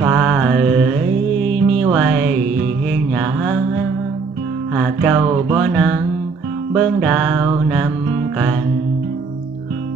ฟ้าเอ๋ยมีไว้เห็นหยังหากเจ้าบ่นัง เบิ่งดาวนำกัน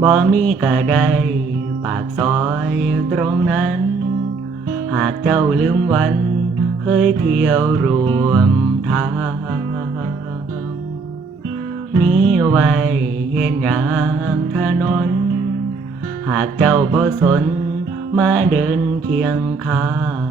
บ่มีก็ได้ปากซอยตรงนั้น หากเจ้าลืมวัน เคยเที่ยวรวมทางมีไว้เห็นอย่างถนน หากเจ้าบ่สน มาเดินเคียงข้าง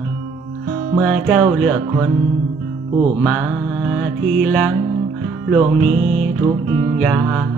เมื่อเจ้าเลือกคน ผู้มาทีหลัง โลกนี้ทุกอย่าง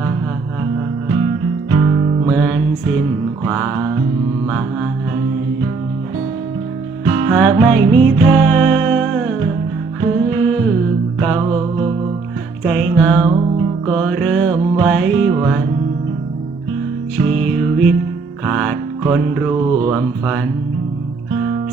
เหมือนสิ้นความหมาย หากไม่มีเธอ คือเก่า ใจเหงาก็เริ่มไว้วัน ชีวิตขาดคนร่ วมฝัน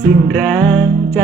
สิ้นแรงใจ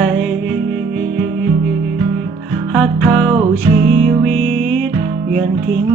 หากเท่าชีวิต ยังทิ้ง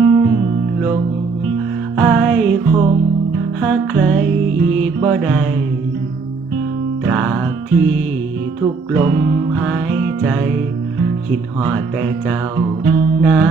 ลงอายคงหาใครอีกบ่ได้ตราบที่ทุกลมหายใจ คิดหอดแต่เจ้านา